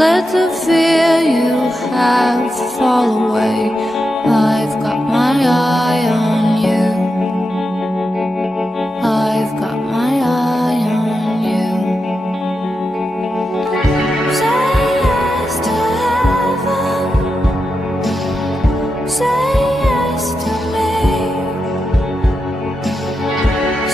Let the fear you have fall away.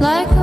Like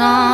song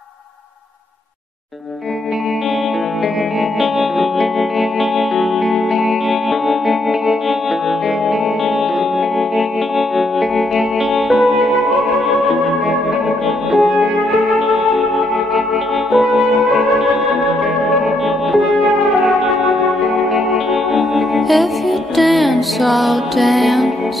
dance.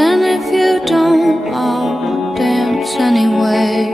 And if you don't, I'll dance anyway.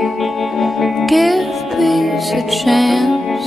Give peace a chance.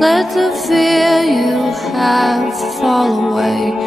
Let the fear you have fall away.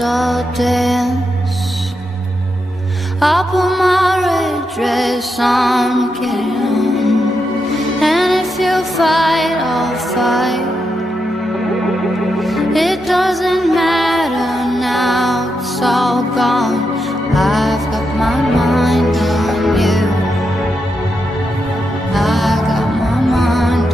all dance. I put my red dress on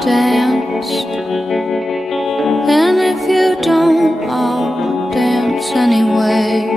dance. And if you don't, I'll dance anyway.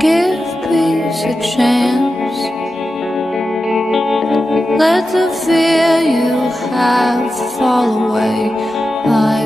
Give peace a chance. Let the fear you have fall away. I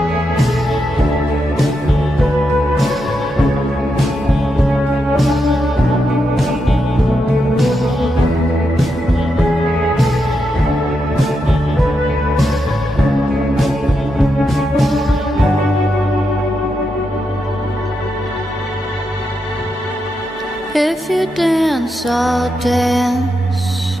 dance.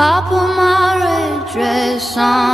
I put my red dress on.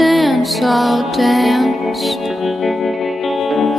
dance, I'll dance.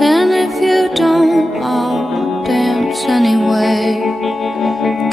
And if you don't, I'll dance anyway.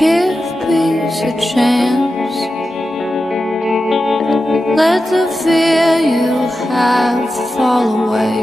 Give peace a chance. Let the fear you have fall away.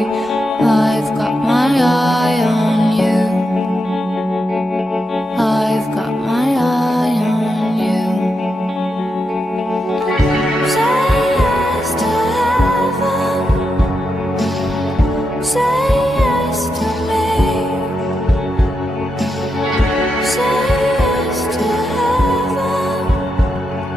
I've got my eyes.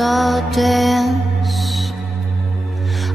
I'll dance.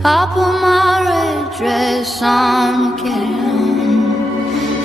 I'll put my red dress on, on.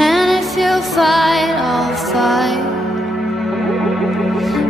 And if you fight, I'll fight.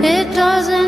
It doesn't